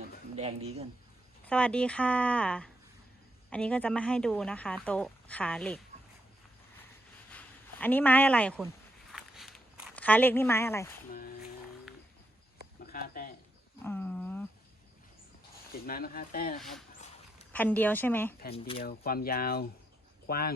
อะแดงดีกันสวัสดีค่ะ อันนี้ก็จะมาให้ดูนะคะ โต๊ะขาเหล็ก อันนี้ไม้อะไรคุณ ขาเหล็กนี่ไม้อะไรมามาค่าแต้อืมติดไม้มาค่าแต้นะครับ แผ่นเดียวใช่ไหม แผ่นเดียวความยาวกว้าง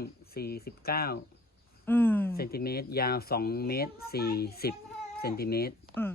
49อืมเซนติเมตร ยาว2เมตร40เซนติเมตรอืม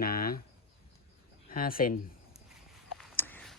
หนา 5เซน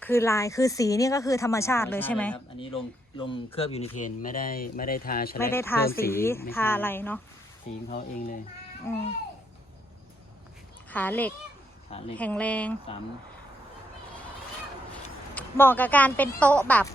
คือลายคือสีนี่ก็คือธรรมชาติเลยใช่ไหมครับอันนี้ลงลงเคลือบยูนิเทนไม่ได้ไม่ได้ทาฉลไม่ได้ทาเพิ่มสีม่ทาใช่อะไรเนาะสีของเขาเองเลยอืมขาเหล็กขาเหล็กแข็งแรงสามเหมาะกับการเป็นโต๊ะแบบ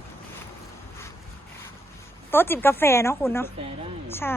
โต๊ะจิบกาแฟเนาะคุณเนาะกาแฟได้ใช่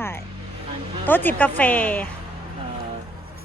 ทานข้าวโต๊ะจิบกาแฟเอ่อ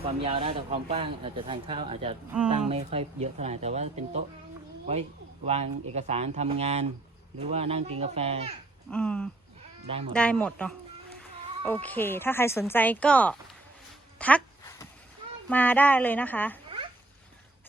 ความยาวได้แต่ความกว้างอาจจะทานข้าวอาจจะอืม ตั้งไม่ค่อยเยอะเท่าไหร่แต่ว่าเป็นโต๊ะไว้วางเอกสารทำงาน หรือว่านั่งกินกาแฟอืม ได้หมดได้หมดเนาะโอเค ถ้าใครสนใจก็ทักมาได้เลยนะคะ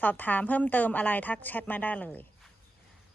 สอบถามเพิ่มเติมอะไรทักแชทมาได้เลย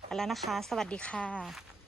ไปแล้วนะคะ สวัสดีค่ะ